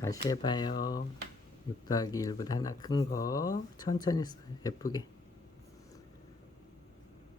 다시 해봐요. 6 더하기 1보다 하나 큰 거 천천히 써요. 예쁘게.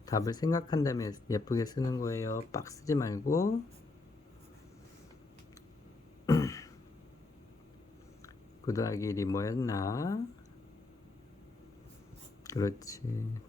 답을 생각한 다음에 예쁘게 쓰는 거예요. 빡 쓰지 말고. 9 더하기 1이 뭐였나? 그렇지.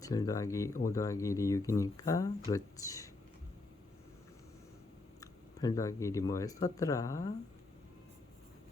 7 더하기 5 더하기 1이 6이니까 그렇지. 8 더하기 1이 뭐였었더라?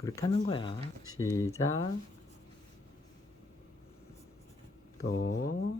그렇게 하는 거야. 시작. 또.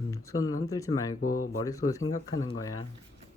음, 손 흔들지 말고 머릿속으로 생각하는 거야.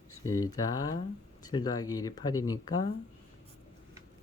시작. 7 더하기 1이 8이니까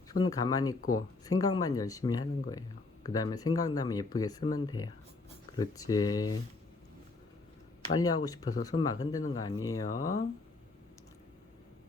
손 가만히 있고 생각만 열심히 하는 거예요. 그 다음에 생각나면 예쁘게 쓰면 돼요. 그렇지. 빨리 하고 싶어서 손막 흔드는 거 아니에요.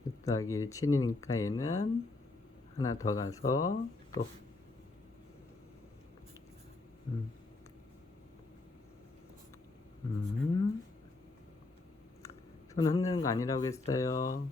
6 더하기 1이 7이니까 얘는 하나 더 가서 또 음. 음. 손 흔드는 거 아니라고 했어요.